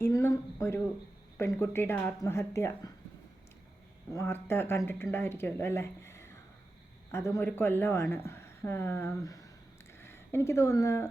ഇന്നും ഒരു പെൺകുട്ടിയുടെ ആത്മഹത്യ വാർത്ത കണ്ടിട്ടുണ്ടായിരിക്കുമല്ലോ അല്ലേ? അതും ഒരു കൊല്ലമാണ്. എനിക്ക് തോന്നുന്നു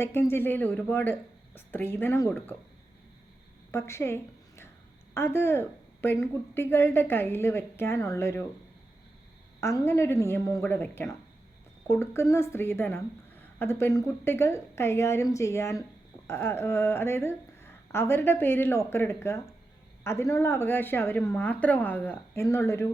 തെക്കൻ ജില്ലയിൽ ഒരുപാട് സ്ത്രീധനം കൊടുക്കും. പക്ഷേ അത് പെൺകുട്ടികളുടെ കയ്യിൽ വെക്കാനുള്ളൊരു അങ്ങനൊരു നിയമവും കൂടെ വെക്കണം. കൊടുക്കുന്ന സ്ത്രീധനം അത് പെൺകുട്ടികൾ കൈകാര്യം ചെയ്യാൻ അതായത് അവരുടെ പേരിൽ ലോക്കർ എടുക്കുക. അതിനുള്ള അവകാശം അവർ മാത്രമാകുക എന്നുള്ളൊരു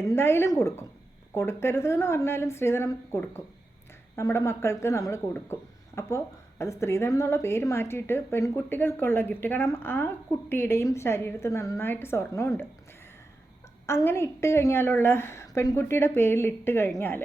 എന്തായാലും കൊടുക്കും. കൊടുക്കരുത് എന്ന് പറഞ്ഞാലും സ്ത്രീധനം കൊടുക്കും. നമ്മുടെ മക്കൾക്ക് നമ്മൾ കൊടുക്കും. അപ്പോൾ അത് സ്ത്രീധനം എന്നുള്ള പേര് മാറ്റിയിട്ട് പെൺകുട്ടികൾക്കുള്ള ഗിഫ്റ്റ് കാരണം ആ കുട്ടിയുടെയും ശരീരത്ത് നന്നായിട്ട് സ്വർണമുണ്ട്. അങ്ങനെ ഇട്ട് കഴിഞ്ഞാലുള്ള പെൺകുട്ടിയുടെ പേരിൽ ഇട്ട് കഴിഞ്ഞാൽ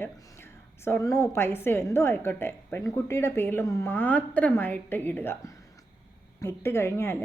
സ്വർണമോ പൈസയോ എന്തോ ആയിക്കോട്ടെ പെൺകുട്ടിയുടെ പേരിൽ മാത്രമായിട്ട് ഇടുക. ഇട്ട് കഴിഞ്ഞാൽ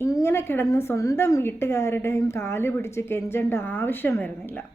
ഇങ്ങനെ കിടന്ന് സ്വന്തം വീട്ടുകാരുടെയും കാൽ പിടിച്ച് കെഞ്ചേണ്ട ആവശ്യം വരുന്നില്ല.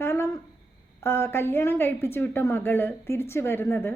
കാരണം കല്യാണം കഴിപ്പിച്ച് വിട്ട മകൾ തിരിച്ചു വരുന്നത്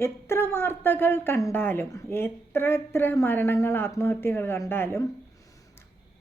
എത്ര വാർത്തകൾ കണ്ടാലും എത്ര എത്ര മരണങ്ങൾ ആത്മഹത്യകൾ കണ്ടാലും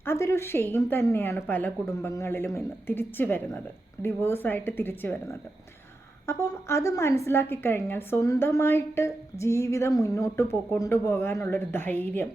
അതൊരു ഷെയിം തന്നെയാണ് പല കുടുംബങ്ങളിലും ഇന്ന് തിരിച്ചു വരുന്നത്. ഡിവോഴ്സായിട്ട് തിരിച്ചു വരുന്നത്. അപ്പം അത് മനസ്സിലാക്കി കഴിഞ്ഞാൽ സ്വന്തമായിട്ട് ജീവിതം മുന്നോട്ട് പോ കൊണ്ടുപോകാനുള്ളൊരു ധൈര്യം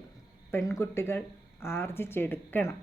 പെൺകുട്ടികൾ ആർജിച്ചെടുക്കണം.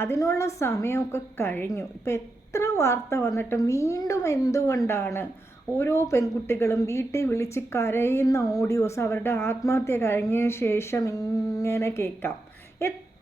അതിനുള്ള സമയമൊക്കെ കഴിഞ്ഞു. ഇപ്പം എത്ര വാർത്ത വന്നിട്ടും വീണ്ടും എന്തുകൊണ്ടാണ് ഓരോ പെൺകുട്ടികളും വീട്ടിൽ വിളിച്ച് കരയുന്ന ഓഡിയോസ് അവരുടെ ആത്മഹത്യ കഴിഞ്ഞതിന് ശേഷം ഇങ്ങനെ കേൾക്കാം.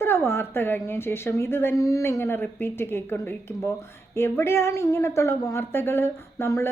എത്ര വാർത്ത കഴിഞ്ഞതിന് ശേഷം ഇത് തന്നെ ഇങ്ങനെ റിപ്പീറ്റ് കേൾക്കൊണ്ടിരിക്കുമ്പോൾ എവിടെയാണ് ഇങ്ങനത്തുള്ള വാർത്തകൾ നമ്മൾ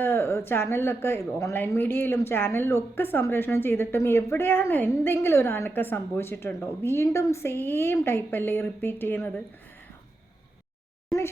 ചാനലിലൊക്കെ ഓൺലൈൻ മീഡിയയിലും ചാനലിലും ഒക്കെ സംപ്രേഷണം ചെയ്തിട്ടും എവിടെയാണ് എന്തെങ്കിലും ഒരു അനക്കം സംഭവിച്ചിട്ടുണ്ടോ? വീണ്ടും സെയിം ടൈപ്പല്ലേ റിപ്പീറ്റ് ചെയ്യുന്നത്?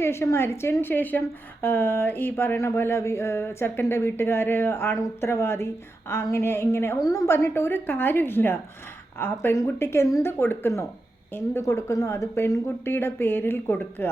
ശേഷം മരിച്ചതിന് ശേഷം ഈ പറയുന്ന പോലെ ചെറുക്കന്റെ വീട്ടുകാർ ആണ് ഉത്തരവാദി അങ്ങനെ ഇങ്ങനെ ഒന്നും പറഞ്ഞിട്ട് ഒരു കാര്യമില്ല. ആ പെൺകുട്ടിക്ക് എന്ത് കൊടുക്കുന്നോ? എന്ത് കൊടുക്കുന്നു? അത് പെൺകുട്ടിയുടെ പേരിൽ കൊടുക്കുക.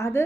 അത്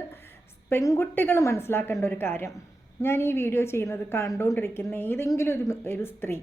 പെൺകുട്ടികൾ മനസ്സിലാക്കേണ്ട ഒരു കാര്യം. ഞാൻ ഈ വീഡിയോ ചെയ്യുന്നത് കണ്ടുകൊണ്ടിരിക്കുന്ന ഏതെങ്കിലും ഒരു ഒരു സ്ത്രീ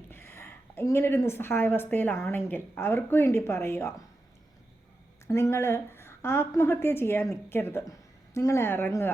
ഇങ്ങനൊരു നിസ്സഹായാവസ്ഥയിലാണെങ്കിൽ അവർക്ക് വേണ്ടി പറയുക നിങ്ങൾ ആത്മഹത്യ ചെയ്യാൻ നിൽക്കരുത് നിങ്ങൾ ഇറങ്ങുക.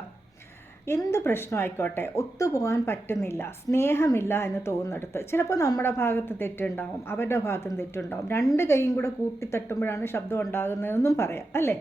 എന്ത് പ്രശ്നമായിക്കോട്ടെ ഒത്തുപോകാൻ പറ്റുന്നില്ല സ്നേഹമില്ല എന്ന് തോന്നുന്നിടത്ത്. ചിലപ്പോൾ നമ്മുടെ ഭാഗത്ത് തെറ്റുണ്ടാവും അവരുടെ ഭാഗത്തും തെറ്റുണ്ടാവും. രണ്ട് കൈയും കൂടെ കൂട്ടിത്തട്ടുമ്പോഴാണ് ശബ്ദം ഉണ്ടാകുന്നതെന്നും പറയാം അല്ലേ?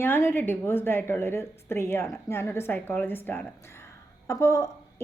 ഞാനൊരു ഡിവോഴ്സ്ഡ് ആയിട്ടുള്ളൊരു സ്ത്രീയാണ് ഞാനൊരു സൈക്കോളജിസ്റ്റാണ് അപ്പോൾ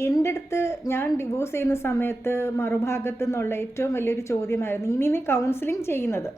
എന്റെ അടുത്ത് ഞാൻ ഡിവോഴ്സ് ചെയ്യുന്ന സമയത്ത് മറുഭാഗത്തു നിന്നുള്ള ഏറ്റവും വലിയൊരു ചോദ്യമായിരുന്നു ഇനി നീ കൗൺസിലിംഗ് ചെയ്യുന്നത്?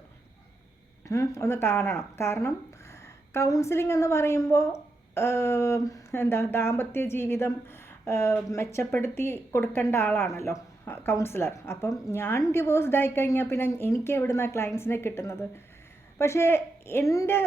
ഒന്ന് കാണണം. കാരണം കൗൺസിലിംഗ് എന്ന് പറയുമ്പോൾ എന്താ ദാമ്പത്യ ജീവിതം മെച്ചപ്പെടുത്തി കൊടുക്കേണ്ട ആളാണല്ലോ കൗൺസിലർ. അപ്പം ഞാൻ ഡിവോഴ്സ്ഡ് ആയി കഴിഞ്ഞാൽ പിന്നെ എനിക്ക് എവിടുന്ന ക്ലയൻസിനെ കിട്ടുന്നത്? പക്ഷേ എന്റെ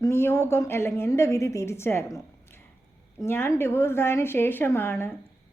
നിയോഗം അല്ലെങ്കിൽ എന്റെ വിധി തിരിച്ചായിരുന്നു. ഞാൻ ഡിവോഴ്സ്ഡ് ആയതിനു ശേഷമാണ്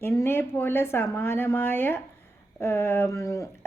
എന്നെ പോലെ സമാനമായ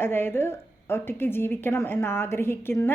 അതായത് ഒറ്റയ്ക്ക് ജീവിക്കണം എന്നാഗ്രഹിക്കുന്ന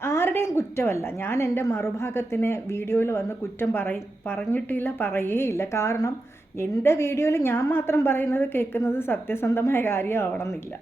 ആരുടെയും കുറ്റമല്ല. ഞാൻ എന്റെ മറുഭാഗത്തിന് വീഡിയോയിൽ വന്ന് കുറ്റം പറയ പറഞ്ഞിട്ടില്ല പറയേയില്ല കാരണം എന്റെ വീഡിയോയിൽ ഞാൻ മാത്രം പറയുന്നത് കേൾക്കുന്നത് സത്യസന്ധമായ കാര്യമാവണമെന്നില്ല.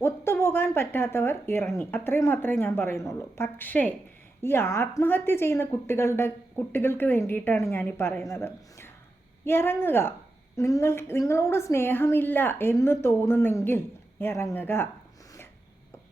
ഒത്തുപോകാൻ പറ്റാത്തവർ ഇറങ്ങി. അത്രയും മാത്രമേ ഞാൻ പറയുന്നുള്ളൂ. പക്ഷേ ഈ ആത്മഹത്യ ചെയ്യുന്ന കുട്ടികളുടെ കുട്ടികൾക്ക് വേണ്ടിയിട്ടാണ് ഞാൻ ഈ പറയുന്നത്. ഇറങ്ങുക. നിങ്ങൾ നിങ്ങളോട് സ്നേഹമില്ല എന്ന് തോന്നുന്നെങ്കിൽ ഇറങ്ങുക.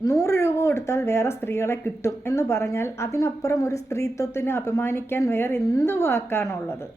നൂറ് രൂപ കൊടുത്താൽ വേറെ സ്ത്രീകളെ കിട്ടും എന്ന് പറഞ്ഞാൽ അതിനപ്പുറം ഒരു സ്ത്രീത്വത്തിനെ അപമാനിക്കാൻ വേറെ എന്ത് വാക്കാണുള്ളത്?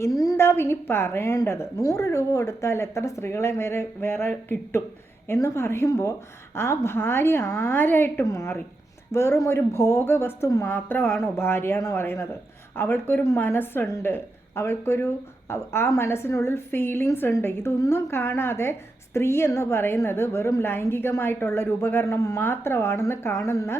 എന്താ ഇനി പറയേണ്ടത്? നൂറ് രൂപ കൊടുത്താൽ എത്ര സ്ത്രീകളെ വേറെ വേറെ കിട്ടും? എന്ന് പറയുമ്പോൾ ആ ഭാര്യ ആരായിട്ട് മാറി? വെറും ഒരു ഭോഗവസ്തു മാത്രമാണോ ഭാര്യ എന്ന് പറയുന്നത്? അവൾക്കൊരു മനസ്സുണ്ട്. അവൾക്കൊരു അവ- ആ മനസ്സിനുള്ളിൽ ഫീലിങ്സ് ഉണ്ട്. ഇതൊന്നും കാണാതെ സ്ത്രീ എന്ന് പറയുന്നത് വെറും ലൈംഗികമായിട്ടുള്ള ഒരു ഉപകരണം മാത്രമാണെന്ന് കാണുന്ന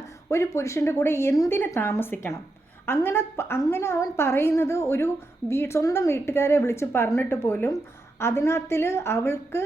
ഒരു പുരുഷന്റെ കൂടെ എന്തിന് താമസിക്കണം? അങ്ങനെ അങ്ങനെ അവൻ പറയുന്നത് ഒരു വീ സ്വന്തം വീട്ടുകാരെ വിളിച്ച് പറഞ്ഞിട്ട് പോലും അതിനകത്തിൽ അവൾക്ക്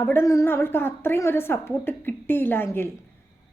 അവിടെ നിന്ന് അവൾക്ക് അത്രയും ഒരു സപ്പോർട്ട് കിട്ടിയില്ലെങ്കിൽ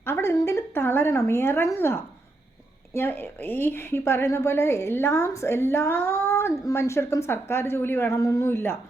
അവിടെ എന്തിന് തളരണം? ഇറങ്ങുക. ഞാൻ- ഈ ഈ പറയുന്ന പോലെ എല്ലാം എല്ലാ മനുഷ്യർക്കും സർക്കാർ ജോലി വേണമെന്നൊന്നുമില്ല.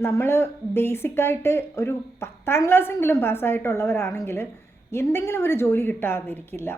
നമ്മൾ ബേസിക്കായിട്ട് ഒരു പത്താം ക്ലാസ്സെങ്കിലും പാസ്സായിട്ടുള്ളവരാണെങ്കിൽ എന്തെങ്കിലും ഒരു ജോലി കിട്ടാതിരിക്കില്ല.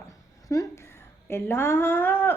എല്ലാ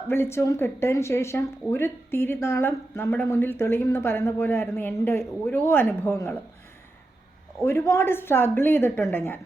വെളിച്ചവും കെട്ടതിന് ശേഷം ഒരു തിരിനാളം നമ്മുടെ മുന്നിൽ തെളിയും എന്ന് പറയുന്ന പോലെ ആയിരുന്നു എന്റെ ഓരോ അനുഭവങ്ങളും. ഒരുപാട് സ്ട്രഗിൾ ചെയ്തിട്ടുണ്ട് ഞാൻ.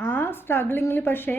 ആ സ്ട്രഗിളിങ്ങിൽ പക്ഷേ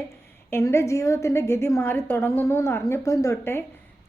എന്റെ ജീവിതത്തിന്റെ ഗതി മാറി തുടങ്ങുന്നു എന്ന് അറിഞ്ഞപ്പം തൊട്ടേ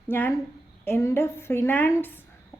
ഞാൻ എന്റെ ഫിനാൻസ്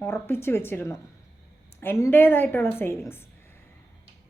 ഉറപ്പിച്ച് വെച്ചിരുന്നു. എന്റേതായിട്ടുള്ള സേവിങ്സ്.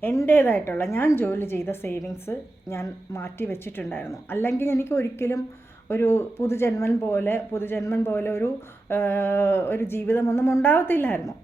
എന്റേതായിട്ടുള്ള ഞാൻ ജോലി ചെയ്ത സേവിങ്സ് ഞാൻ മാറ്റി വെച്ചിട്ടുണ്ടായിരുന്നു. അല്ലെങ്കിൽ എനിക്ക് ഒരിക്കലും ഒരു പുതുജന്മൻ പോലെ പുതുജന്മൻ പോലെ ഒരു ഒരു ജീവിതമൊന്നും ഉണ്ടാവത്തില്ലായിരുന്നു.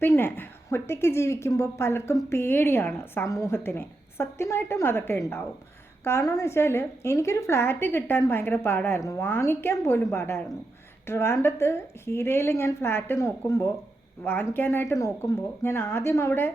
പിന്നെ ഒറ്റയ്ക്ക് ജീവിക്കുമ്പോൾ പലർക്കും പേടിയാണ് സമൂഹത്തിനെ. സത്യമായിട്ടും അതൊക്കെ ഉണ്ടാവും. കാരണം എന്ന് വെച്ചാൽ എനിക്കൊരു ഫ്ലാറ്റ് കിട്ടാൻ ഭയങ്കര പാടായിരുന്നു. വാങ്ങിക്കാൻ പോലും പാടായിരുന്നു. ട്രിവാൻഡത്ത് ഹീരയിൽ ഞാൻ ഫ്ലാറ്റ് നോക്കുമ്പോൾ വാങ്ങിക്കാനായിട്ട് നോക്കുമ്പോൾ ഞാൻ ആദ്യം അവിടെ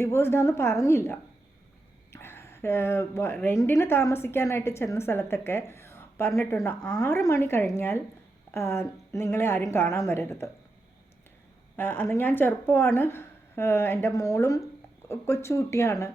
ഡിവോഴ്സ്ഡ് ആണെന്ന് പറഞ്ഞില്ല. റെന്റിന് താമസിക്കാനായിട്ട് ചെന്ന സ്ഥലത്തൊക്കെ പറഞ്ഞിട്ടുണ്ട്. ആറ് മണി കഴിഞ്ഞാൽ നിങ്ങളെ ആരും കാണാൻ വരരുത്. അന്ന് ഞാൻ ചെറുപ്പമാണ്. എന്റെ മോളും കൊച്ചുകുട്ടിയാണ്.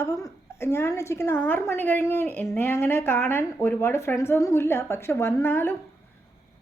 അപ്പം ഞാൻ വെച്ചിരിക്കുന്ന ആറ് മണി കഴിഞ്ഞ് എന്നെ അങ്ങനെ കാണാൻ ഒരുപാട് ഫ്രണ്ട്സ് ഒന്നും ഇല്ല. പക്ഷെ വന്നാലും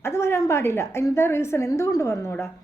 അത് വരാൻ പാടില്ല. എന്താ റീസൺ എന്തുകൊണ്ട് വന്നൂടാ?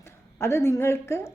അത് നിങ്ങൾക്ക്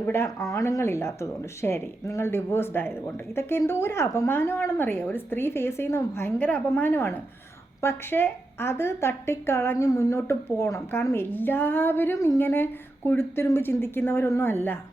ഇവിടെ ആണുങ്ങളില്ലാത്തതുകൊണ്ട്. ശരി നിങ്ങൾ ഡിവോഴ്സ്ഡ് ആയതുകൊണ്ട്. ഇതൊക്കെ എന്തോ ഒരു അപമാനമാണെന്നറിയാം. ഒരു സ്ത്രീ ഫേസ് ചെയ്യുന്ന ഭയങ്കര അപമാനമാണ്. പക്ഷേ അത് തട്ടിക്കളഞ്ഞ് മുന്നോട്ട് പോകണം കാരണം എല്ലാവരും ഇങ്ങനെ കുഴുത്തുരുമ്പ് ചിന്തിക്കുന്നവരൊന്നും അല്ല.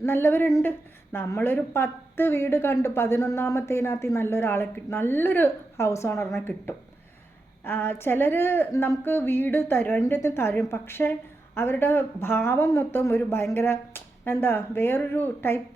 നല്ലവരുണ്ട്. നമ്മളൊരു പത്ത് വീട് കണ്ട് പതിനൊന്നാമത്തേനകത്ത് നല്ലൊരാളെ നല്ലൊരു ഹൗസ് ഓണറിനെ കിട്ടും. ചിലർ നമുക്ക് വീട് തരും റെന്റിന് തരും. പക്ഷേ അവരുടെ ഭാവം മൊത്തം ഒരു ഭയങ്കര എന്താ വേറൊരു ടൈപ്പ്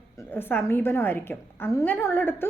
സമീപനമായിരിക്കും. അങ്ങനെയുള്ളിടത്ത്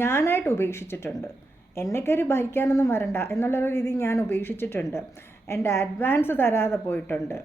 ഞാനായിട്ട് ഉപേക്ഷിച്ചിട്ടുണ്ട്. എന്നെ കയറി ഭരിക്കാനൊന്നും വരണ്ട എന്നുള്ളൊരു രീതി ഞാൻ ഉപേക്ഷിച്ചിട്ടുണ്ട്. എന്റെ അഡ്വാൻസ് തരാതെ പോയിട്ടുണ്ട്.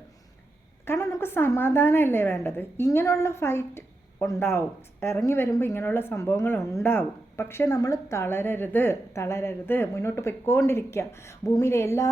കാരണം നമുക്ക് സമാധാനമല്ലേ വേണ്ടത്? ഇങ്ങനെയുള്ള ഫൈറ്റ് ഉണ്ടാവും. ഇറങ്ങി വരുമ്പോൾ ഇങ്ങനെയുള്ള സംഭവങ്ങൾ ഉണ്ടാവും. പക്ഷേ നമ്മൾ തളരരുത് തളരരുത് മുന്നോട്ട് പൊയ്ക്കൊണ്ടിരിക്കുക ഭൂമിയിലെ എല്ലാ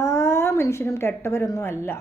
മനുഷ്യരും കെട്ടവരൊന്നും അല്ല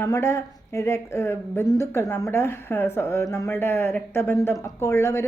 നമ്മുടെ ബന്ധുക്കൾ നമ്മുടെ നമ്മുടെ രക്തബന്ധം ഒക്കെ ഉള്ളവർ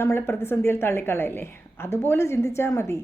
നമ്മളെ പ്രതിസന്ധിയിൽ തള്ളിക്കളയല്ലേ? അതുപോലെ ചിന്തിച്ചാൽ മതി.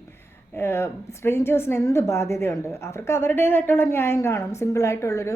സ്ട്രേഞ്ചേഴ്സിന് എന്ത് ബാധ്യതയുണ്ട്? അവർക്ക് അവരുടേതായിട്ടുള്ള ന്യായം കാണും. സിംഗിളായിട്ടുള്ളൊരു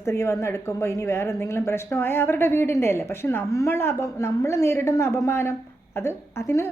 സ്ത്രീ വന്നെടുക്കുമ്പോൾ ഇനി വേറെ എന്തെങ്കിലും പ്രശ്നമായ അവരുടെ വീടിന്റെ അല്ലേ പക്ഷെ നമ്മൾ അപ നമ്മൾ നേരിടുന്ന അപമാനം അത് അതിന്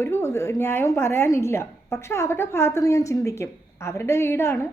ഒരു ന്യായവും പറയാനില്ല. പക്ഷെ അവരുടെ ഭാഗത്തുനിന്ന് ഞാൻ ചിന്തിക്കും. അവരുടെ വീടാണ്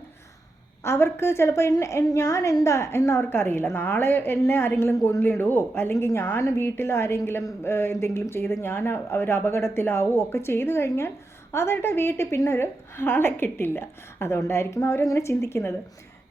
അവർക്ക് ചിലപ്പോൾ എന്നെ ഞാൻ എന്താ എന്ന് അവർക്കറിയില്ല. നാളെ എന്നെ ആരെങ്കിലും കൊന്നിടുവോ അല്ലെങ്കിൽ ഞാൻ വീട്ടിൽ ആരെങ്കിലും എന്തെങ്കിലും ചെയ്ത് ഞാൻ അവർ അപകടത്തിലാവോ? ഒക്കെ ചെയ്തു കഴിഞ്ഞാൽ അവരുടെ വീട്ടിൽ പിന്നെ ഒരു ആളെ കിട്ടില്ല. അതുകൊണ്ടായിരിക്കും അവരങ്ങനെ ചിന്തിക്കുന്നത്.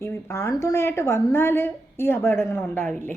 ഈ ആൺതുണയായിട്ട് വന്നാൽ ഈ അപകടങ്ങൾ ഉണ്ടാവില്ലേ?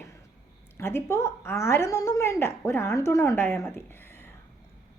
അതിപ്പോൾ ആരെന്നൊന്നും വേണ്ട. ഒരു ആൺതുണ ഉണ്ടായാൽ മതി.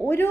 ഒരു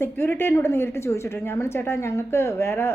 സെക്യൂരിറ്റി എന്നോട് നേരിട്ട് ചോദിച്ചിട്ടുണ്ട് ഞാൻ ചേട്ടാ ഞങ്ങൾക്ക് വേറെ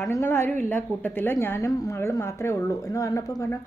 ആണുങ്ങളാരും ഇല്ല കൂട്ടത്തിൽ ഞാനും മകളും മാത്രമേ ഉള്ളൂ. എന്ന് പറഞ്ഞപ്പോൾ പറഞ്ഞു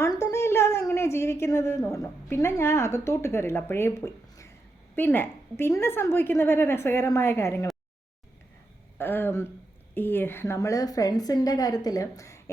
ആൺതുണയില്ലാതെ എങ്ങനെയാണ് ജീവിക്കുന്നത്? എന്ന് പറഞ്ഞു. പിന്നെ ഞാൻ അകത്തോട്ട് കയറില്ല അപ്പോഴേ പോയി. പിന്നെ പിന്നെ സംഭവിക്കുന്ന വേറെ രസകരമായ കാര്യങ്ങൾ. ഈ നമ്മൾ ഫ്രണ്ട്സിന്റെ കാര്യത്തിൽ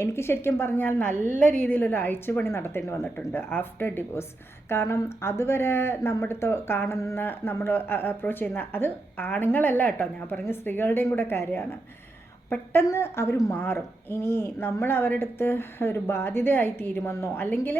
എനിക്ക് ശരിക്കും പറഞ്ഞാൽ നല്ല രീതിയിലൊരു അഴിച്ചുപണി നടത്തേണ്ടി വന്നിട്ടുണ്ട് ആഫ്റ്റർ ഡിവോഴ്സ്. കാരണം അതുവരെ നമ്മുടെ കാണുന്ന നമ്മൾ അപ്രോച്ച് ചെയ്യുന്ന അത് ആണുങ്ങളല്ല കേട്ടോ. ഞാൻ പറഞ്ഞ സ്ത്രീകളുടെയും കൂടെ കാര്യമാണ്. പെട്ടെന്ന് അവർ മാറും. ഇനി നമ്മൾ അവരുടെ അടുത്ത് ഒരു ബാധ്യതയായി തീരുമെന്നോ അല്ലെങ്കിൽ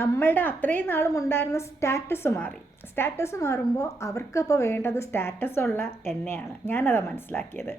നമ്മളുടെ അത്രയും നാളും ഉണ്ടായിരുന്ന സ്റ്റാറ്റസ് മാറി. സ്റ്റാറ്റസ് മാറുമ്പോൾ അവർക്കപ്പോൾ വേണ്ടത് സ്റ്റാറ്റസ് ഉള്ള എന്നെയാണ് ഞാനതാണ് മനസ്സിലാക്കിയത്.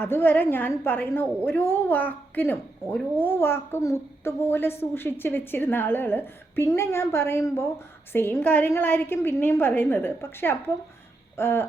അതുവരെ ഞാൻ പറയുന്ന ഓരോ വാക്കിനും ഓരോ വാക്കും മുത്തുപോലെ സൂക്ഷിച്ച് വെച്ചിരുന്ന ആളുകൾ പിന്നെ ഞാൻ പറയുമ്പോൾ സെയിം കാര്യങ്ങളായിരിക്കും പിന്നെയും പറയുന്നത്. പക്ഷെ അപ്പം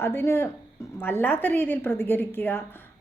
അതിന് വല്ലാത്ത രീതിയിൽ പ്രതികരിക്കുക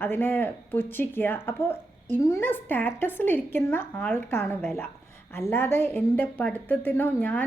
അതിനെ പുച്ഛിക്കുക. അപ്പോൾ ഇന്ന സ്റ്റാറ്റസിലിരിക്കുന്ന ആൾക്കാണ് വില. അല്ലാതെ എന്റെ പഠിത്തത്തിനോ ഞാൻ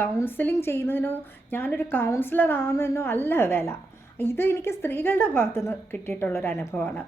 കൗൺസിലിംഗ് ചെയ്യുന്നതിനോ ഞാനൊരു കൗൺസിലർ ആവുന്നതിനോ അല്ല വില. ഇത് എനിക്ക് സ്ത്രീകളുടെ ഭാഗത്തുനിന്ന് കിട്ടിയിട്ടുള്ളൊരു അനുഭവമാണ്.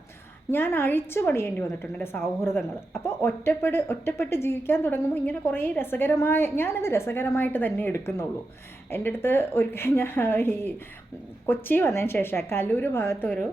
ഞാൻ അഴിച്ചു പണിയേണ്ടി വന്നിട്ടുണ്ട് എന്റെ സൗഹൃദങ്ങൾ അപ്പോൾ ഒറ്റപ്പെട് ഒറ്റപ്പെട്ട് ജീവിക്കാൻ തുടങ്ങുമ്പോൾ ഇങ്ങനെ കുറേ രസകരമായ ഞാനത് രസകരമായിട്ട് തന്നെ എടുക്കുന്നുള്ളൂ. എന്റെ അടുത്ത് ഒരിക്കൽ ഞാൻ ഈ കൊച്ചി വന്നതിന് ശേഷം കല്ലൂർ ഭാഗത്തൊരു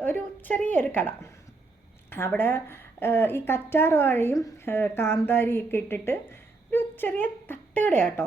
ഒരു ഒരു ചെറിയൊരു കട. അവിടെ ഈ കറ്റാർ വാഴയും കാന്താരിയൊക്കെ ഇട്ടിട്ട് ഒരു ചെറിയ തട്ടുകടയാട്ടോ.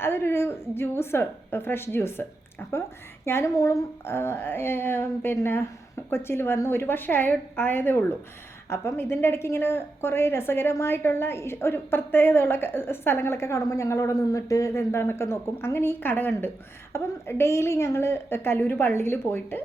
അതൊരു ജ്യൂസ് ഫ്രഷ് ജ്യൂസ്. അപ്പോൾ ഞാനും മോളും പിന്നെ കൊച്ചിയിൽ വന്ന് ഒരു വർഷം ആയ ആയതേ ഉള്ളൂ. അപ്പം ഇതിന്റെ ഇടയ്ക്ക് ഇങ്ങനെ കുറേ രസകരമായിട്ടുള്ള ഒരു പ്രത്യേകതയുള്ള സ്ഥലങ്ങളൊക്കെ കാണുമ്പോൾ ഞങ്ങളവിടെ നിന്നിട്ട് ഇതെന്താണെന്നൊക്കെ നോക്കും. അങ്ങനെ ഈ കട കണ്ട്. അപ്പം ഡെയിലി ഞങ്ങൾ കലൂർ പള്ളിയിൽ പോയിട്ട്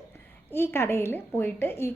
ഈ കടയിൽ പോയിട്ട് ഈ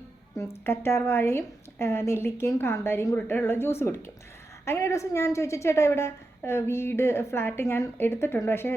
കറ്റാർവാഴയും നെല്ലിക്കയും കാന്താരിയും കൂടിയിട്ടുള്ള ജ്യൂസ് കുടിക്കും. അങ്ങനെ ഒരു ദിവസം ഞാൻ ചോദിച്ചു ചേട്ടാ ഇവിടെ വീട് ഫ്ലാറ്റ് ഞാൻ എടുത്തിട്ടുണ്ട് പക്ഷേ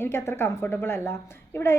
എനിക്ക് അത്ര കംഫർട്ടബിൾ അല്ല. ഇവിടെ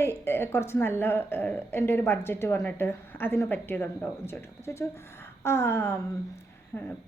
കുറച്ച് നല്ല എന്റെ ഒരു ബഡ്ജറ്റ് പറഞ്ഞിട്ട് അതിന് പറ്റിയതുണ്ടോ? എന്ന് ചോദിച്ചു. അപ്പോൾ ചോദിച്ചു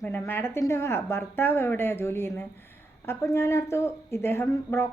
പിന്നെ മാഡത്തിന്റെ ഭർത്താവ് എവിടെയാണ് ജോലി ചെയ്യുന്നത് അപ്പോൾ ഞാൻ അടുത്തു ഇദ്ദേഹം ബ്രോ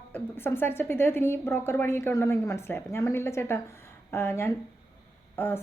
സംസാരിച്ചപ്പോൾ ഇദ്ദേഹത്തിന് ഈ ബ്രോക്കർ പണിയൊക്കെ ഉണ്ടെന്ന് എനിക്ക് മനസ്സിലായി. അപ്പോൾ ഞാൻ പറഞ്ഞില്ല ചേട്ടാ ഞാൻ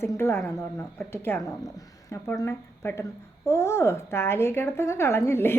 സിംഗിളാണെന്ന് പറഞ്ഞു ഒറ്റയ്ക്കാണെന്ന് പറഞ്ഞു. അപ്പോൾ ഉടനെ പെട്ടെന്ന് ഓ താലിയൊക്കെ എടുത്തൊക്കെ കളഞ്ഞില്ലേ?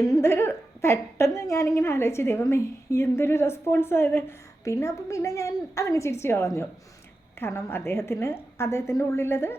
എന്തൊരു പെട്ടെന്ന് ഞാനിങ്ങനെ ആലോചിച്ചു ദൈവമേ എന്തൊരു റെസ്പോൺസ് ആയത് പിന്നെ അപ്പം പിന്നെ ഞാൻ അതങ്ങ് ചിരിച്ചു കളഞ്ഞു. കാരണം അദ്ദേഹത്തിന് അദ്ദേഹത്തിന്റെ ഉള്ളിലത്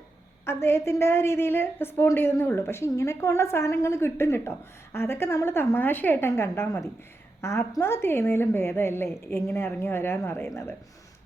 അദ്ദേഹത്തിന്റെ രീതിയിൽ റെസ്പോണ്ട് ചെയ്തെന്നേ ഉള്ളൂ. പക്ഷേ ഇങ്ങനെയൊക്കെ ഉള്ള സാധനങ്ങൾ കിട്ടും കേട്ടോ. അതൊക്കെ നമ്മൾ തമാശയായിട്ടും കണ്ടാൽ മതി. ആത്മഹത്യ ചെയ്യുന്നതിലും ഭേദമല്ലേ എങ്ങനെ ഇറങ്ങി വരാമെന്ന് പറയുന്നത്.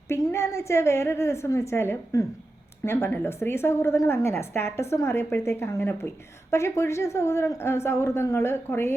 പിന്നെന്ന് വെച്ചാൽ വേറൊരു രസം എന്ന് വെച്ചാൽ ഞാൻ പറഞ്ഞല്ലോ സ്ത്രീ സൗഹൃദങ്ങൾ അങ്ങനെ. സ്റ്റാറ്റസ് മാറിയപ്പോഴത്തേക്ക് അങ്ങനെ പോയി. പക്ഷേ പുരുഷ സൗഹൃദ സൗഹൃദങ്ങൾ കുറേ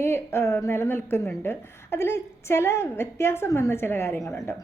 നിലനിൽക്കുന്നുണ്ട്. അതിൽ ചില വ്യത്യാസം വന്ന ചില കാര്യങ്ങളുണ്ട്.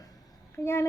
ഞാൻ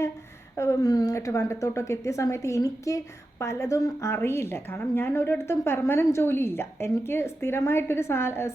ട്രിവാൻഡ്രത്തോട്ടൊക്കെ എത്തിയ സമയത്ത് എനിക്ക് പലതും അറിയില്ല. കാരണം ഞാൻ ഒരിടത്തും പെർമനന്റ് ജോലിയില്ല. എനിക്ക് സ്ഥിരമായിട്ടൊരു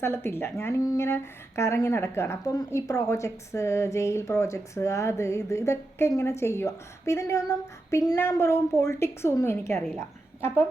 സ്ഥലത്തില്ല. ഞാനിങ്ങനെ കറങ്ങി നടക്കുകയാണ് അപ്പം ഈ പ്രോജക്ട്സ് ജയിൽ പ്രോജക്ട്സ് അത് ഇത് ഇതൊക്കെ ഇങ്ങനെ ചെയ്യുക. അപ്പം ഇതിന്റെ ഒന്നും പിന്നാമ്പുറവും പൊളിറ്റിക്സും ഒന്നും എനിക്കറിയില്ല. അപ്പം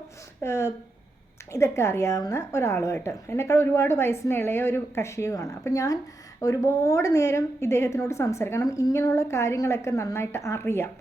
ഇതൊക്കെ അറിയാവുന്ന ഒരാളുമായിട്ട്. എന്നെക്കാൾ ഒരുപാട് വയസ്സിന് ഇളയ ഒരു കക്ഷിയുമാണ്. അപ്പം ഞാൻ ഒരുപാട് നേരം ഇദ്ദേഹത്തിനോട് സംസാരിക്കണം ഇങ്ങനെയുള്ള കാര്യങ്ങളൊക്കെ നന്നായിട്ട് അറിയാം.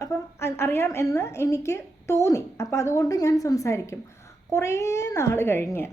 അപ്പം അറിയാം എന്ന് എനിക്ക് തോന്നി. അപ്പോൾ അതുകൊണ്ട് ഞാൻ സംസാരിക്കും. കുറേ നാൾ കഴിഞ്ഞ്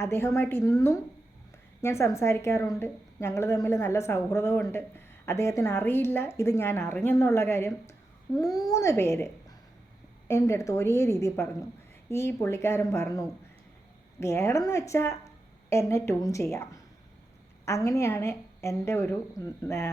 അദ്ദേഹവുമായിട്ട് ഇന്നും ഞാൻ സംസാരിക്കാറുണ്ട്. ഞങ്ങൾ തമ്മിൽ നല്ല സൗഹൃദമുണ്ട് അദ്ദേഹത്തിന് അറിയില്ല. ഇത് ഞാൻ അറിഞ്ഞെന്നുള്ള കാര്യം മൂന്ന് പേര് എന്റെ അടുത്ത് ഒരേ രീതിയിൽ പറഞ്ഞു. ഈ പുള്ളിക്കാരൻ പറഞ്ഞു വേണമെന്ന് വെച്ചാൽ എന്നെ ട്യൂൺ ചെയ്യാം. അങ്ങനെയാണ് എന്റെ ഒരു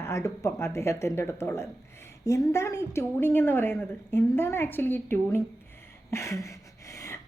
അടുപ്പം അദ്ദേഹത്തിന്റെ അടുത്തുള്ളത്. എന്താണ് ഈ ട്യൂണിങ് എന്ന് പറയുന്നത്? എന്താണ് ആക്ച്വലി ഈ ട്യൂണിങ്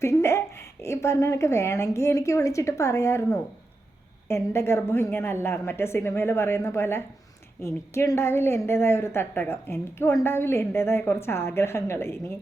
പിന്നെ ഈ പറഞ്ഞ കണക്ക് വേണമെങ്കിൽ എനിക്ക് വിളിച്ചിട്ട് പറയാമായിരുന്നു എന്റെ ഗർഭം ഇങ്ങനെ അല്ല മറ്റേ സിനിമയിൽ പറയുന്ന പോലെ എനിക്കുണ്ടാവില്ല എന്റേതായ ഒരു തട്ടകം. എനിക്കും ഉണ്ടാവില്ല എന്റേതായ കുറച്ച് ആഗ്രഹങ്ങൾ. ഇനി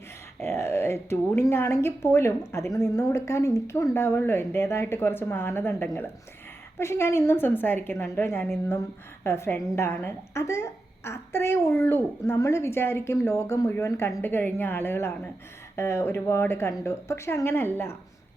ട്യൂണിങ് ആണെങ്കിൽ പോലും അതിന് നിന്ന് കൊടുക്കാൻ എനിക്കും ഉണ്ടാവുള്ളൂ എന്റേതായിട്ട് കുറച്ച് മാനദണ്ഡങ്ങൾ പക്ഷെ ഞാൻ ഇന്നും സംസാരിക്കുന്നുണ്ട്. ഞാൻ ഇന്നും ഫ്രണ്ടാണ് അത് അത്രയേ ഉള്ളൂ. നമ്മൾ വിചാരിക്കും ലോകം മുഴുവൻ കണ്ടു കഴിഞ്ഞ ആളുകളാണ് ഒരുപാട് കണ്ടു. പക്ഷെ അങ്ങനല്ല.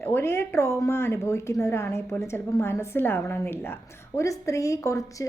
ഒരേ ട്രോമ അനുഭവിക്കുന്നവരാണെങ്കിൽ പോലും ചിലപ്പോൾ മനസ്സിലാവണമെന്നില്ല. ഒരു സ്ത്രീ കുറച്ച്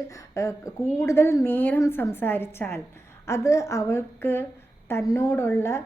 കൂടുതൽ നേരം സംസാരിച്ചാൽ അത് അവൾക്ക് തന്നോടുള്ള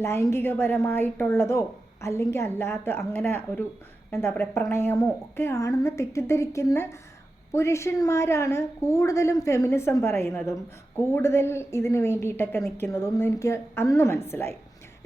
ലൈംഗികപരമായിട്ടുള്ളതോ അല്ലെങ്കിൽ അല്ലാത്ത അങ്ങനെ ഒരു എന്താ പറയുക പ്രണയമോ ഒക്കെ ആണെന്ന് തെറ്റിദ്ധരിക്കുന്ന പുരുഷന്മാരാണ് കൂടുതലും ഫെമിനിസം പറയുന്നതും കൂടുതൽ ഇതിന് വേണ്ടിയിട്ടൊക്കെ നിൽക്കുന്നതും എനിക്ക് അന്ന് മനസ്സിലായി.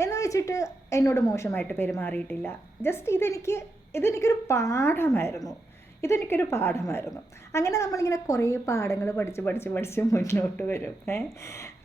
എന്ന് വെച്ചിട്ട് എന്നോട് മോശമായിട്ട് പെരുമാറിയിട്ടില്ല. ജസ്റ്റ് ഇതെനിക്ക് ഇതെനിക്കൊരു പാഠമായിരുന്നു. ഇതെനിക്കൊരു പാഠമായിരുന്നു. അങ്ങനെ നമ്മളിങ്ങനെ കുറേ പാഠങ്ങൾ പഠിച്ച് പഠിച്ച് പഠിച്ച് മുന്നോട്ട് വരും. ഏ?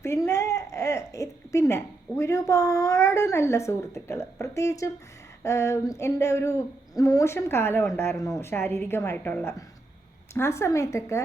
പിന്നെ പിന്നെ ഒരുപാട് നല്ല സുഹൃത്തുക്കൾ. പ്രത്യേകിച്ചും എന്റെ ഒരു മോശം കാലം ഉണ്ടായിരുന്നു ശാരീരികമായിട്ടുള്ള. ആ സമയത്തൊക്കെ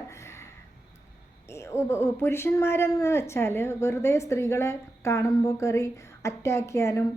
പുരുഷന്മാരെന്ന് വെച്ചാൽ വെറുതെ സ്ത്രീകളെ കാണുമ്പോൾ കയറി അറ്റാക്ക് ചെയ്യാനും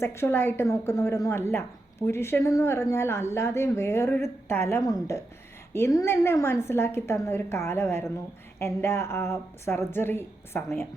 സെക്ഷുവലായിട്ട് നോക്കുന്നവരൊന്നും അല്ല. പുരുഷനെന്ന് പറഞ്ഞാൽ അല്ലാതെയും വേറൊരു തലമുണ്ട്. എന്നെന്നെ മനസ്സിലാക്കി തന്ന ഒരു കാലമായിരുന്നു എന്റെ ആ സർജറി സമയം.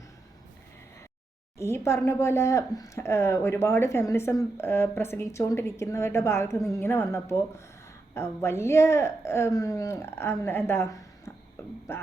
ഈ പറഞ്ഞ പോലെ ഒരുപാട് ഫെമിനിസം പ്രസംഗിച്ചുകൊണ്ടിരിക്കുന്നവരുടെ ഭാഗത്ത് നിന്ന് ഇങ്ങനെ വന്നപ്പോൾ വലിയ എന്താ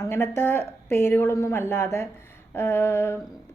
അങ്ങനത്തെ പേരുകളൊന്നും അല്ലാതെ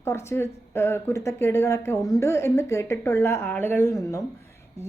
കുറച്ച് കുരുത്തക്കേടുകളൊക്കെ ഉണ്ട് എന്ന് കേട്ടിട്ടുള്ള ആളുകളിൽ നിന്നും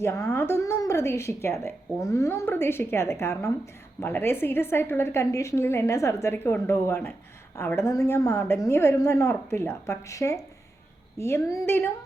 യാതൊന്നും പ്രതീക്ഷിക്കാതെ ഒന്നും പ്രതീക്ഷിക്കാതെ കാരണം വളരെ സീരിയസ് ആയിട്ടുള്ളൊരു കണ്ടീഷനിൽ എന്നെ സർജറിക്ക് കൊണ്ടുപോവാണ് അവിടെ നിന്ന് ഞാൻ മടങ്ങി വരും തന്നെ ഉറപ്പില്ല. പക്ഷേ എന്തിനും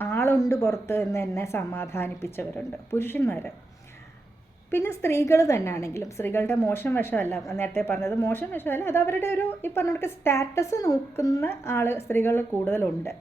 ആളുണ്ട് പുറത്ത് എന്ന് എന്നെ സമാധാനിപ്പിച്ചവരുണ്ട്. പുരുഷന്മാർ പിന്നെ സ്ത്രീകൾ തന്നെ ആണെങ്കിലും സ്ത്രീകളുടെ മോശം വശമല്ല നേരത്തെ പറഞ്ഞത് മോശം വശമല്ല അത് അവരുടെ ഒരു ഈ പറഞ്ഞ സ്റ്റാറ്റസ് നോക്കുന്ന ആൾ സ്ത്രീകൾ കൂടുതലുണ്ട്.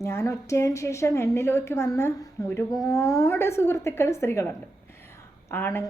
ഞാൻ ഒറ്റയതിന് ശേഷം എന്നിലേക്ക് വന്ന് ഒരുപാട് സുഹൃത്തുക്കൾ സ്ത്രീകളുണ്ട്. ആണ്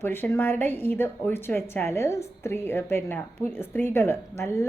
പുരുഷന്മാരുടെ ഇത് ഒഴിച്ചു വെച്ചാൽ സ്ത്രീ പിന്നെ സ്ത്രീകൾ നല്ല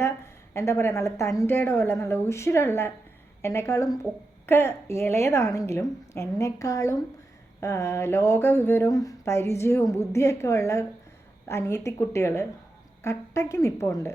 എന്താ പറയുക നല്ല തന്റെയുടെ പോലെ നല്ല ഉഷിരുള്ള എന്നെക്കാളും ഒക്കെ ഇളയതാണെങ്കിലും എന്നെക്കാളും ലോകവിവരവും പരിചയവും ബുദ്ധിയൊക്കെ ഉള്ള അനിയത്തിക്കുട്ടികൾ കട്ടയ്ക്ക് നിൽപ്പുണ്ട്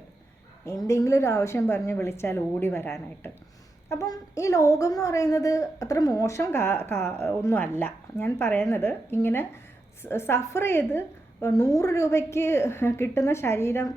എന്തെങ്കിലും ഒരു ആവശ്യം പറഞ്ഞ് വിളിച്ചാൽ ഓടി വരാനായിട്ട്. അപ്പം ഈ ലോകം എന്ന് പറയുന്നത് അത്ര മോശം ഒന്നുമല്ല ഞാൻ പറയുന്നത് ഇങ്ങനെ സഫർ ചെയ്ത് നൂറ് രൂപയ്ക്ക് കിട്ടുന്ന ശരീരം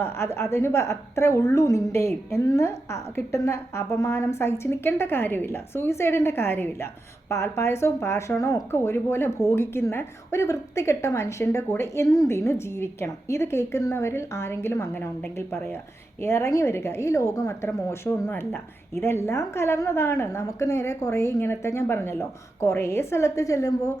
അത് അതിന് അത്ര ഉള്ളൂ നിന്റെയും എന്ന് കിട്ടുന്ന അപമാനം സഹിച്ച് നിൽക്കേണ്ട കാര്യമില്ല. സൂയിസൈഡിന്റെ കാര്യമില്ല. പാൽപ്പായസവും പാഷണവും ഒക്കെ ഒരുപോലെ ഭോഗിക്കുന്ന ഒരു വൃത്തികെട്ട മനുഷ്യന്റെ കൂടെ എന്തിനു ജീവിക്കണം? ഇത് കേൾക്കുന്നവരിൽ ആരെങ്കിലും അങ്ങനെ ഉണ്ടെങ്കിൽ പറയുക ഇറങ്ങി വരിക. ഈ ലോകം അത്ര മോശമൊന്നും അല്ല. ഇതെല്ലാം കലർന്നതാണ്. നമുക്ക് നേരെ കുറേ ഇങ്ങനത്തെ ഞാൻ പറഞ്ഞല്ലോ. കുറേ സ്ഥലത്ത് ചെല്ലുമ്പോൾ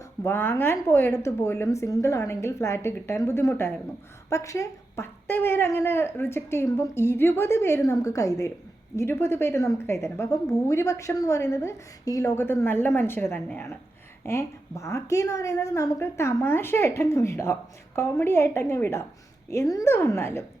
വാങ്ങാൻ പോയിടത്ത് പോലും സിംഗിൾ ആണെങ്കിൽ ഫ്ലാറ്റ് കിട്ടാൻ ബുദ്ധിമുട്ടായിരുന്നു. പക്ഷേ പത്ത് പേര് അങ്ങനെ റിജക്റ്റ് ചെയ്യുമ്പം ഇരുപത് പേര് നമുക്ക് കൈതരും ഇരുപത് പേര് നമുക്ക് കൈതരും അപ്പം ഭൂരിപക്ഷം എന്ന് പറയുന്നത് ഈ ലോകത്ത് നല്ല മനുഷ്യർ തന്നെയാണ്. ഏ ബാക്കി എന്ന് പറയുന്നത് നമുക്ക് തമാശ ആയിട്ടങ്ങ് വിടാം. കോമഡി ആയിട്ടങ്ങ് വിടാം. എന്ത് വന്നാലും.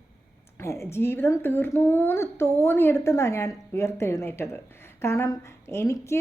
ജീവിതം തീർന്നു എന്ന് തോന്നിയെടുത്തെന്നാണ് ഞാൻ ഉയർത്തെഴുന്നേറ്റത്. കാരണം എനിക്ക്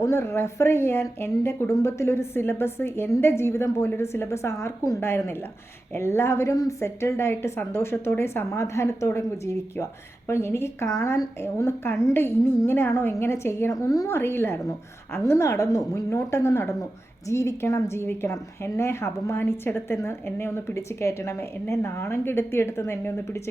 ഒന്ന് റെഫർ ചെയ്യാൻ എന്റെ കുടുംബത്തിലൊരു സിലബസ് എന്റെ ജീവിതം പോലൊരു സിലബസ് ആർക്കും ഉണ്ടായിരുന്നില്ല. എല്ലാവരും സെറ്റിൽഡ് ആയിട്ട് സന്തോഷത്തോടെ സമാധാനത്തോടെ ജീവിക്കുക. അപ്പോൾ എനിക്ക് കാണാൻ ഒന്ന് കണ്ട് ഇനി ഇങ്ങനെയാണോ എങ്ങനെ ചെയ്യണം ഒന്നും അറിയില്ലായിരുന്നു. അങ്ങ് നടന്നു മുന്നോട്ടങ്ങ് നടന്നു. ജീവിക്കണം ജീവിക്കണം. എന്നെ അപമാനിച്ചെടുത്തെന്ന് എന്നെ ഒന്ന് പിടിച്ച് കയറ്റണമേ. എന്നെ നാണം കെടുത്തിയെടുത്തെന്ന് എന്നെ ഒന്ന് പിടിച്ച്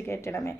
കയറ്റണമേ.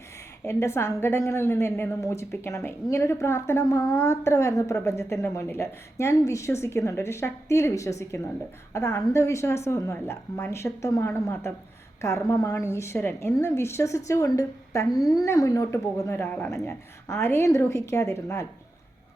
എന്റെ സങ്കടങ്ങളിൽ നിന്ന് എന്നെ ഒന്ന് മോചിപ്പിക്കണമേ. ഇങ്ങനൊരു പ്രാർത്ഥന മാത്രമായിരുന്നു പ്രപഞ്ചത്തിന്റെ മുന്നിൽ ഞാൻ വിശ്വസിക്കുന്നുണ്ട് ഒരു ശക്തിയിൽ വിശ്വസിക്കുന്നുണ്ട്. അത് അന്ധവിശ്വാസമൊന്നുമല്ല. മനുഷ്യത്വമാണ് മതം. കർമ്മമാണ് ഈശ്വരൻ. എന്ന് വിശ്വസിച്ചുകൊണ്ട് തന്നെ മുന്നോട്ട് പോകുന്ന ഒരാളാണ് ഞാൻ. ആരെയും ദ്രോഹിക്കാതിരുന്നാൽ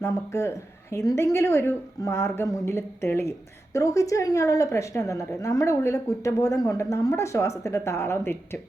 നമുക്ക് എന്തെങ്കിലും ഒരു മാർഗം മുന്നിൽ തെളിയും. ദ്രോഹിച്ചു കഴിഞ്ഞാലുള്ള പ്രശ്നം എന്താണെന്നറിയാം നമ്മുടെ ഉള്ളിലെ കുറ്റബോധം കൊണ്ട് നമ്മുടെ ശ്വാസത്തിന്റെ താളം തെറ്റും.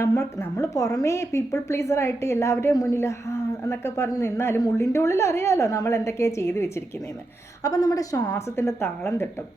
നമ്മൾ നമ്മൾ പുറമേ പീപ്പിൾ പ്ലീസറായിട്ട് എല്ലാവരുടെയും മുന്നിൽ ഹാ എന്നൊക്കെ പറഞ്ഞ് നിന്നാലും ഉള്ളിന്റെ ഉള്ളിൽ അറിയാമല്ലോ നമ്മൾ എന്തൊക്കെയാണ് ചെയ്തു വെച്ചിരിക്കുന്നതെന്ന് അപ്പം നമ്മുടെ ശ്വാസത്തിന്റെ താളം തെട്ടും.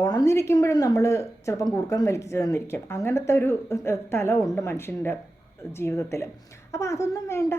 ഉണർന്നിരിക്കുമ്പോഴും നമ്മൾ ചിലപ്പം കുറുക്കം വലിച്ചു തന്നിരിക്കും അങ്ങനത്തെ ഒരു തലമുണ്ട് മനുഷ്യന്റെ ജീവിതത്തിൽ അപ്പോൾ അതൊന്നും വേണ്ട.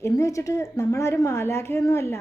എന്ന് വെച്ചിട്ട് നമ്മളാരും മാലാഖയൊന്നുമല്ല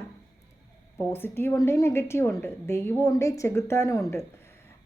പോസിറ്റീവ് ഉണ്ട് നെഗറ്റീവ് ഉണ്ട്. ദൈവം ഉണ്ട് ചെകുത്താനും ഉണ്ട്.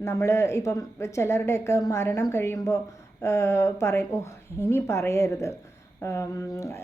നമ്മൾ ഇപ്പം ചിലരുടെയൊക്കെ മരണം കഴിയുമ്പോൾ പറയും ഓ ഇനി പറയരുത്.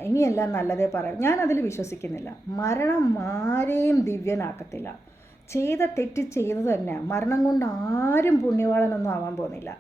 ഇനിയെല്ലാം നല്ലതേ പറയാം. ഞാൻ അതിൽ വിശ്വസിക്കുന്നില്ല. മരണം ആരെയും ദിവ്യനാക്കത്തില്ല. ചെയ്ത തെറ്റ് ചെയ്തത് തന്നെ മരണം കൊണ്ട് ആരും പുണ്യവാളനൊന്നും ആവാൻ പോകുന്നില്ല.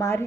മരി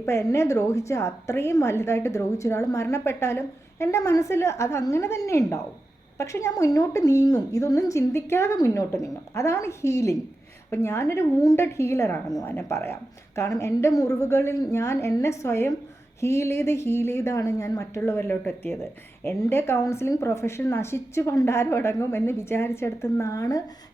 ഇപ്പം എന്നെ ദ്രോഹിച്ച് അത്രയും വലുതായിട്ട് ദ്രോഹിച്ച ഒരാൾ മരണപ്പെട്ടാലും എന്റെ മനസ്സിൽ അത് അങ്ങനെ തന്നെ ഉണ്ടാവും. പക്ഷെ ഞാൻ മുന്നോട്ട് നീങ്ങും. ഇതൊന്നും ചിന്തിക്കാതെ മുന്നോട്ട് നീങ്ങും. അതാണ് ഹീലിംഗ് അപ്പം ഞാനൊരു വൂണ്ടഡ് ഹീലറാണെന്ന് തന്നെ പറയാം. കാരണം എന്റെ മുറിവുകളിൽ ഞാൻ എന്നെ സ്വയം ഹീൽ ചെയ്ത് ഹീൽ ചെയ്താണ് ഞാൻ മറ്റുള്ളവരിലോട്ട് എത്തിയത്. എന്റെ കൗൺസിലിംഗ് പ്രൊഫഷൻ നശിച്ചു പണ്ടാരും അടങ്ങും എന്ന് വിചാരിച്ചെടുത്തുനിന്നാണ്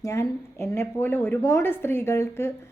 ഞാൻ എന്നെപ്പോലെ ഒരുപാട് സ്ത്രീകൾക്ക്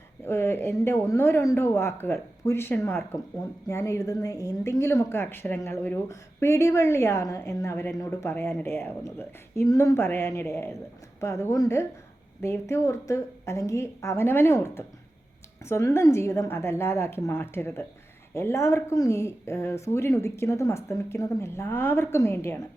എന്റെ ഒന്നോ രണ്ടോ വാക്കുകൾ പുരുഷന്മാർക്കും ഞാൻ എഴുതുന്ന എന്തെങ്കിലുമൊക്കെ അക്ഷരങ്ങൾ ഒരു പിടിവള്ളിയാണ് എന്ന് അവരെന്നോട് പറയാനിടയാവുന്നത്. ഇന്നും പറയാനിടയായത്. അപ്പോൾ അതുകൊണ്ട് ദൈവത്തെ ഓർത്ത് അല്ലെങ്കിൽ അവനവനെ ഓർത്ത് സ്വന്തം ജീവിതം അതല്ലാതാക്കി മാറ്റരുത്. എല്ലാവർക്കും ഈ സൂര്യൻ ഉദിക്കുന്നതും അസ്തമിക്കുന്നതും എല്ലാവർക്കും വേണ്ടിയാണ്.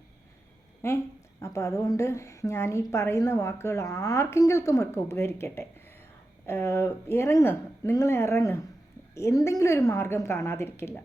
ഏ അപ്പോൾ അതുകൊണ്ട് ഞാൻ ഈ പറയുന്ന വാക്കുകൾ ആർക്കെങ്കിലും ഒക്കെ ഉപകരിക്കട്ടെ. ഇറങ്ങ് നിങ്ങൾ ഇറങ്ങ്. എന്തെങ്കിലും ഒരു മാർഗം കാണാതിരിക്കില്ല.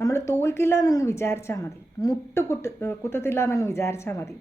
നമ്മൾ തോൽക്കില്ല എന്നങ്ങ് വിചാരിച്ചാൽ മതി. മുട്ട് കുട്ട് കുത്തത്തില്ല എന്നങ്ങ് വിചാരിച്ചാൽ മതി.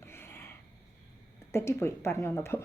തെറ്റിപ്പോയി പറഞ്ഞു വന്നപ്പോൾ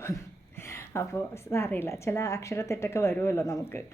അപ്പോൾ അറിയില്ല ചില അക്ഷരത്തെറ്റൊക്കെ വരുമല്ലോ നമുക്ക്.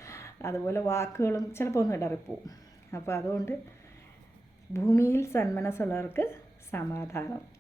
അതുപോലെ വാക്കുകളും ചിലപ്പോൾ ഒന്ന് ഇടറിപ്പോവും. അപ്പോൾ അതുകൊണ്ട് ഭൂമിയിൽ സന്മനസ്സുള്ളവർക്ക് സമാധാനം.